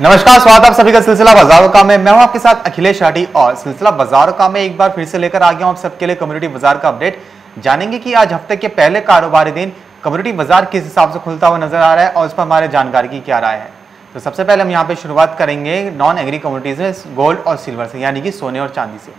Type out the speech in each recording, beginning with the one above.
नमस्कार, स्वागत आप सभी का सिलसिला बाजारों का में। मैं हूँ आपके साथ अखिलेश राठी और सिलसिला बाजारों का में एक बार फिर से लेकर आ गया हूँ आप सबके लिए कम्युनिटी बाज़ार का अपडेट। जानेंगे कि आज हफ़्ते के पहले कारोबारी दिन कम्युनिटी बाज़ार किस हिसाब से खुलता हुआ नज़र आ रहा है और उस पर हमारे जानकारी की क्या राय है। तो सबसे पहले हम यहाँ पे शुरुआत करेंगे नॉन एग्री कम्युनिटीज में गोल्ड और सिल्वर से, यानी कि सोने और चांदी से।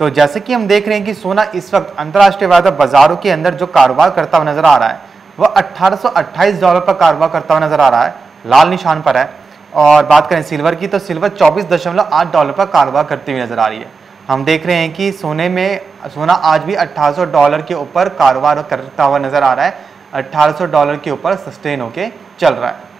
तो जैसे कि हम देख रहे हैं कि सोना इस वक्त अंतर्राष्ट्रीय बाजारों के अंदर जो कारोबार करता हुआ नज़र आ रहा है, वह अठारह डॉलर पर कारोबार करता हुआ नज़र आ रहा है। लाल निशान पर है। और बात करें सिल्वर की तो सिल्वर चौबीस दशमलव आठ डॉलर पर कारोबार करती हुई नज़र आ रही है। हम देख रहे हैं कि सोने में, सोना आज भी 1800 डॉलर के ऊपर कारोबार करता हुआ नज़र आ रहा है। 1800 डॉलर के ऊपर सस्टेन होके चल रहा है।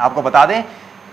आपको बता दें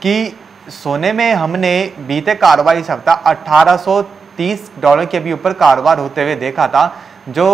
कि सोने में हमने बीते कारोबारी सप्ताह 1830 डॉलर के भी ऊपर कारोबार होते हुए देखा था। जो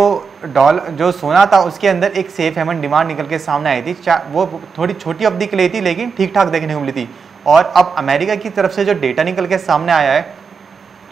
डॉलर जो सोना था उसके अंदर एक सेफ़ हेमन डिमांड निकल के सामने आई थी। वो थोड़ी छोटी अवधि के लिए थी, लेकिन ठीक ठाक देखने को मिली थी। और अब अमेरिका की तरफ़ से जो डेटा निकल के सामने आया है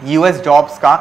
यूएस जॉब्स का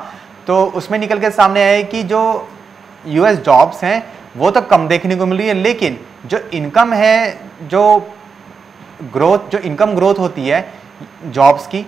तो उसमें निकल के सामने आया है कि जो यूएस जॉब्स हैं, वो तो कम देखने को मिल है। लेकिन जो इनकम है, जो ग्रोथ जो इनकम ग्रोथ होती है जॉब्स की,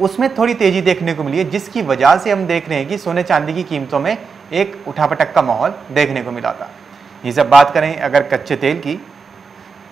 उसमें थोड़ी तेज़ी देखने को मिली है, जिसकी वजह से हम देख रहे हैं कि सोने चांदी की कीमतों में एक उठापटक का माहौल देखने को मिला था। ये जब बात करें अगर कच्चे तेल की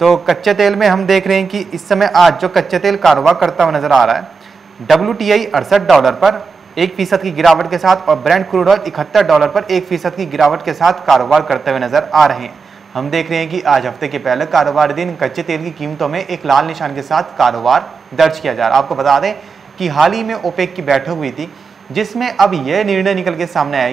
तो कच्चे तेल में हम देख रहे हैं कि इस समय आज जो कच्चे तेल कारोबार करता हुआ नज़र आ रहा है डब्ल्यू टी आई अड़सठ डॉलर पर एक फ़ीसद की गिरावट के साथ और ब्रांड क्रूड ऑयल इकहत्तर डॉलर पर एक फ़ीसद की गिरावट के साथ कारोबार करते हुए नज़र आ रहे हैं। हम देख रहे हैं कि आज हफ़्ते के पहले कारोबार दिन कच्चे तेल की कीमतों में एक लाल निशान के साथ कारोबार दर्ज किया जा रहा है। आपको बता दें कि हाल ही में ओपेक की बैठक हुई थी जिसमें अब यह निर्णय निकल के सामने आया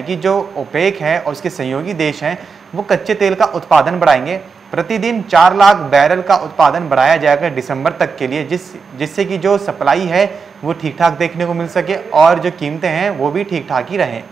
कि जो ओपेक है और उसके सहयोगी देश हैं, वो कच्चे तेल का उत्पादन बढ़ाएँगे। प्रतिदिन चार लाख बैरल का उत्पादन बढ़ाया जाएगा दिसंबर तक के लिए, जिस, जिससे कि जो सप्लाई है, वो ठीक ठाक देखने को मिल सके और जो कीमतें हैं, वो भी ठीक ठाक ही रहें।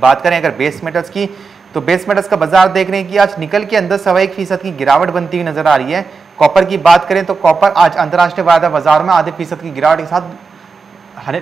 बात करें अगर बेस मेटल्स की तो बेस मेटल्स का बाज़ार देख रहे हैं कि आज निकल के अंदर सवा एक फ़ीसद की गिरावट बनती हुई नज़र आ रही है। कॉपर की बात करें तो कॉपर आज अंतर्राष्ट्रीय वायदा बाज़ार में आधे फ़ीसद की गिरावट के साथ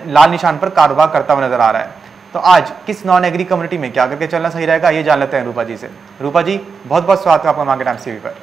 लाल निशान पर कारोबार करता हुआ नज़र आ रहा है। तो आज किस नॉन एग्री कम्युनिटी में क्या करके चलना सही रहेगा, ये जान लेते हैं रूपा जी से। रूपा जी बहुत बहुत स्वागत है आपका मार्केट टाइम सीवी पर।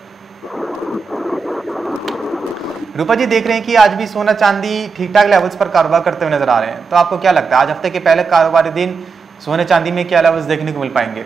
रूपा जी, देख रहे हैं कि आज भी सोना चांदी ठीक ठाक लेवल्स पर कारोबार करते हुए नज़र आ रहे हैं। तो आपको क्या लगता है, आज हफ़्ते के पहले कारोबारी दिन सोने चांदी में क्या लेवल्स देखने को मिल पाएँगे?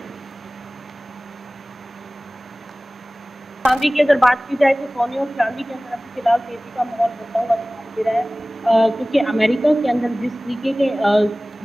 चांदी की अगर बात की जाए तो सोने और चांदी के अंदर अभी फ़िलहाल तेज़ी का माहौल होता हुआ दिखाई दे रहा है। क्योंकि अमेरिका के अंदर जिस तरीके के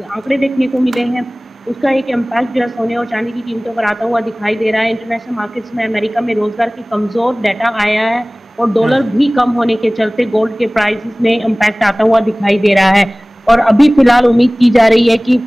आंकड़े देखने को मिले हैं उसका एक इम्पैक्ट जो है सोने और चांदी की कीमतों पर आता हुआ दिखाई दे रहा है। इंटरनेशनल मार्केट्स में अमेरिका में रोज़गार की कमज़ोर डाटा आया है और डॉलर हम्म। भी कम होने के चलते गोल्ड के प्राइसेस में इम्पैक्ट आता हुआ दिखाई दे रहा है। और अभी फ़िलहाल उम्मीद की जा रही है कि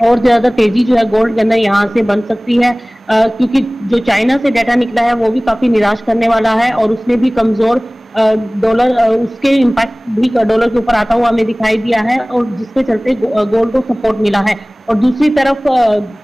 और ज़्यादा तेज़ी जो है गोल्ड के अंदर यहाँ से बन सकती है। आ, क्योंकि जो चाइना से डाटा निकला है वो भी काफ़ी निराश करने वाला है और उसने भी कमज़ोर डॉलर उसके इम्पैक्ट भी डॉलर के ऊपर आता हुआ हमें दिखाई दिया है और जिसके चलते गोल्ड को सपोर्ट मिला है। और दूसरी तरफ़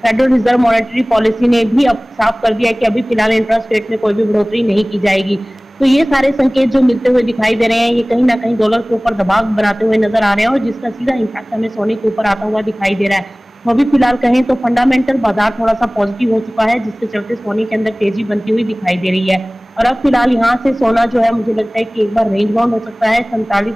फेडरल रिज़र्व मॉनेटरी पॉलिसी ने भी अब साफ़ कर दिया है कि अभी फ़िलहाल इंटरेस्ट रेट में कोई भी बढ़ोतरी नहीं की जाएगी। तो ये सारे संकेत जो मिलते हुए दिखाई दे रहे हैं ये कहीं ना कहीं डॉलर के ऊपर दबाव बनाते हुए नज़र आ रहे हैं और जिसका सीधा इम्पैक्ट हमें सोने के ऊपर आता हुआ दिखाई दे रहा है। अभी फ़िलहाल कहें तो फंडामेंटल बाज़ार थोड़ा सा पॉजिटिव हो चुका है, जिसके चलते सोने के अंदर तेज़ी बनती हुई दिखाई दे रही है। और अब फ़िलहाल यहाँ से सोना जो है, मुझे लगता है कि एक बार रेंज बाउंड हो सकता है। सैंतालीस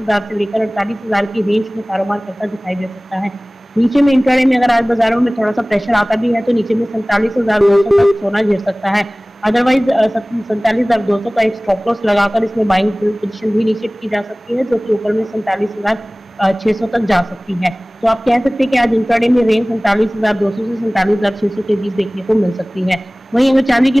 हज़ार से लेकर अड़तालीस हज़ार की रेंज में कारोबार करता दिखाई दे सकता है। नीचे में इंटरडे में अगर आज बाजारों में थोड़ा सा प्रेशर आता भी है तो नीचे में सैंतालीस हज़ार दो सौ तक सोना गिर सकता है। अदरवाइज़ सैंतालीस हज़ार दो सौ का एक स्टॉप लॉस लगाकर इसमें बाइंग पोजिशन भी नीचे की जा सकती है, जो कि ऊपर में सैंतालीस हज़ार 600 तक जा सकती है। तो आप कह सकते हैं कि आज इंट्राडे में रेंज सैंतालीस हज़ार दो सौ से सैंतालीस हज़ार छह सौ के बीच देखने को मिल सकती है। वहीं अगर चांदी की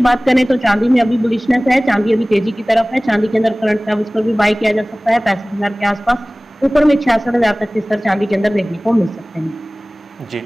बात करें तो चांदी में अभी बुलिशनेस है, चांदी अभी तेज़ी की तरफ़ है। चांदी के अंदर करंट लेवल्स पर भी बाय किया जा सकता है, पैंसठ हज़ार के आसपास। ऊपर में छियासठ हज़ार तक के स्तर चांदी के अंदर देखने को मिल सकते हैं। जी।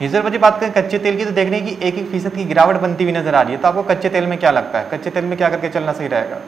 हिजर वजी बात करें कच्चे तेल की तो देखने की एक एक फ़ीसद की गिरावट बनती हुई नज़र आ रही है। तो आपको कच्चे तेल में क्या लगता है? कच्चे तेल में क्या करके चलना सही रहेगा?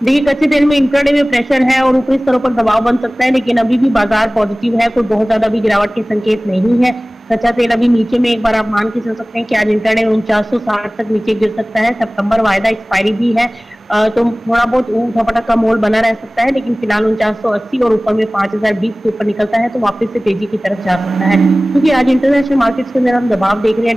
देखिए कच्चे तेल में इंट्राडे में प्रेशर है और ऊपरी स्तरों पर दबाव बन सकता है, लेकिन अभी भी बाज़ार पॉजिटिव है, कोई बहुत ज़्यादा भी गिरावट के संकेत नहीं है। कच्चा तेल अभी नीचे में एक बार आप मान के चल सकते हैं कि आज इंटरडे उनचास सौ साठ तक नीचे गिर सकता है। सितंबर वायदा एक्सपायरी भी है तो थोड़ा बहुत ऊठा का मोल बना रह सकता है, लेकिन फ़िलहाल उनचास सौ अस्सी और ऊपर में पाँच हज़ार बीस के ऊपर निकलता है तो वापस से तेज़ी की तरफ़ जा सकता है। क्योंकि आज इंटरनेशनल मार्केट्स के अंदर हम दबाव देख रहे हैं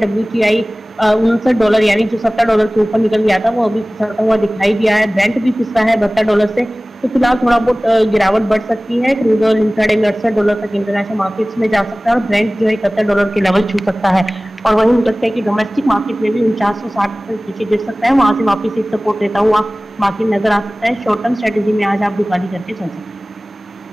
डब्ल्यू टी आई उनसठ डॉलर यानी जो सत्तर डॉलर के ऊपर निकल गया था, वो अभी फिसलता हुआ दिखाई दिया है। ब्रेंट भी फिसला है बहत्तर डॉलर से? तो फ़िलहाल थोड़ा बहुत गिरावट बढ़ सकती है। क्रूड ऑयल इंटरडे अड़सठ डॉलर तक इंटरनेशनल मार्केट्स में जा सकता है और ब्रेंट जो है इकहत्तर डॉलर के लेवल छू सकता है। और वहीं मुझे लगता है कि डोमेस्टिक मार्केट में भी उनचास सौ साठ तक नीचे गिर सकता है। वहाँ से वापस एक सपोर्ट लेता हुआ मार्केट नज़र आ सकता है। शॉर्ट टर्म स्ट्रेटेजी में आज आप दुकानी करके चल सकते हैं।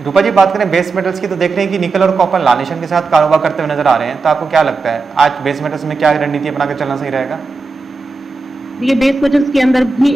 रूपा जी, बात करें बेस मेटल्स की तो देख रहे हैं कि निकल और कॉपर लालिशन के साथ कारोबार करते हुए नज़र आ रहे हैं। तो आपको क्या लगता है, आज बेस मेटल्स में क्या रणनीति अपनाकर चलना सही रहेगा? देखिए बेस मेटल्स के अंदर भी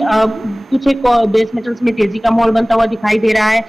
कुछ एक बेस मेटल्स में तेज़ी का माहौल बनता हुआ दिखाई दे रहा है।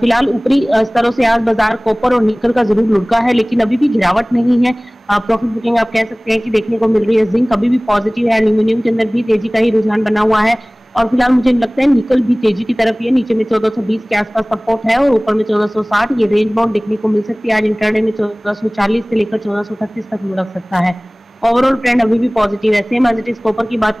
फ़िलहाल ऊपरी स्तरों से आज बाज़ार कॉपर और निकल का ज़रूर लुढ़का है, लेकिन अभी भी गिरावट नहीं है। प्रॉफिट बुकिंग आप कह सकते हैं कि देखने को मिल रही है। जिंक अभी भी पॉजिटिव है एल्यूमिनियम के अंदर भी तेज़ी का ही रुझान बना हुआ है। और फ़िलहाल मुझे लगता है, निकल भी तेज़ी की तरफ़ ही नीचे में 1420 के आसपास सपोर्ट है और ऊपर में 1460 ये रेंज बाउंड देखने को मिल सकती है। आज इंटरडे में 1440 से लेकर 1438 तक लुढ़क सकता है। ओवरऑल ट्रेंड अभी भी पॉजिटिव है। Same as it is copper की बात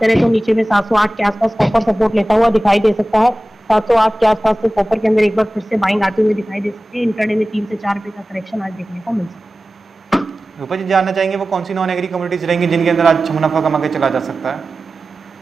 करें तो नीचे में 708 के आसपास कॉपर सपोर्ट लेता हुआ दिखाई दे सकता है। 708 के आसपास से कॉपर के अंदर एक बार फिर से बाइंग आते हुए दिखाई दे सकती है। इंटरडे में तीन से चार रुपए का करेक्शन आज देखने को मिल सकता है। रूपा जी, जानना चाहेंगे वो कौन सी नॉन एग्री कम्युनिटीज रहेंगी जिनके अंदर आज मुनाफा कमा के चला जा सकता है?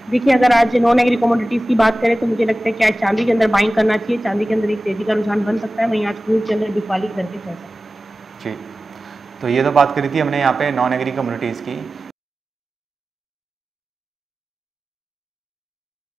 देखिए, अगर आज नॉन एग्री कमोडिटीज की बात करें तो मुझे लगता है कि आज चांदी के अंदर बाइंग करना चाहिए। चांदी के अंदर एक तेज़ी का रुझान बन सकता है। वहीं आज क्रूड के अंदर बिकवाली करके चल सकता है। जी। तो ये तो बात करी थी हमने यहाँ पे नॉन एग्री कम्युनिटीज़ की।